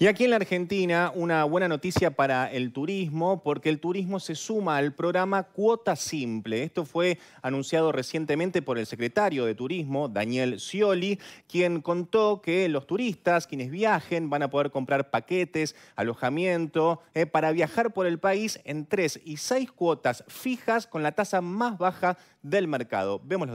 Y aquí en la Argentina, una buena noticia para el turismo, porque el turismo se suma al programa Cuota Simple. Esto fue anunciado recientemente por el secretario de Turismo, Daniel Scioli, quien contó que los turistas, quienes viajen, van a poder comprar paquetes, alojamiento, eh, para viajar por el país en tres y seis cuotas fijas con la tasa más baja del mercado. Vemos los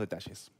detalles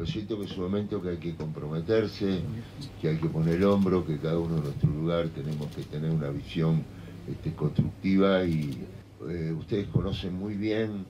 pero siento que es un momento que hay que comprometerse, que hay que poner el hombro, que cada uno en nuestro lugar tenemos que tener una visión este, constructiva y eh, ustedes conocen muy bien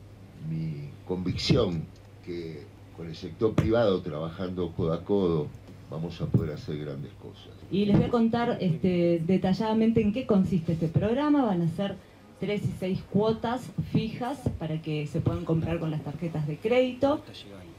mi convicción que con el sector privado trabajando codo a codo vamos a poder hacer grandes cosas. Y les voy a contar este, detalladamente en qué consiste este programa. Van a ser tres y seis cuotas fijas para que se puedan comprar con las tarjetas de crédito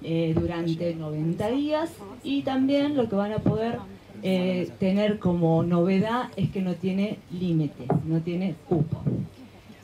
eh, durante 90 días y también lo que van a poder eh, tener como novedad es que no tiene límite, no tiene cupo.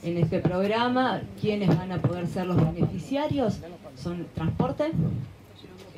En este programa, ¿quiénes van a poder ser los beneficiarios? Son transporte,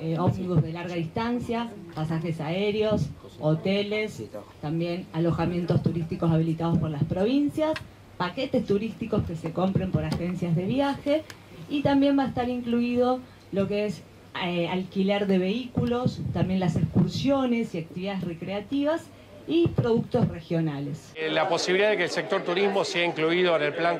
eh, ómnibus de larga distancia, pasajes aéreos, hoteles, también alojamientos turísticos habilitados por las provincias, paquetes turísticos que se compren por agencias de viaje y también va a estar incluido lo que es eh, alquiler de vehículos, también las excursiones y actividades recreativas y productos regionales. Eh, la posibilidad de que el sector turismo sea incluido en el plan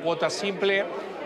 cuota simple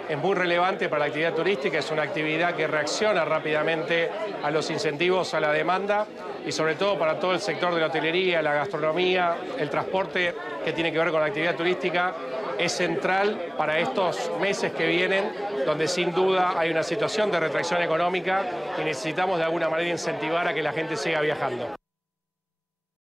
es muy relevante para la actividad turística, es una actividad que reacciona rápidamente a los incentivos a la demanda y sobre todo para todo el sector de la hotelería, la gastronomía, el transporte que tiene que ver con la actividad turística es central para estos meses que vienen, donde sin duda hay una situación de retracción económica y necesitamos de alguna manera incentivar a que la gente siga viajando.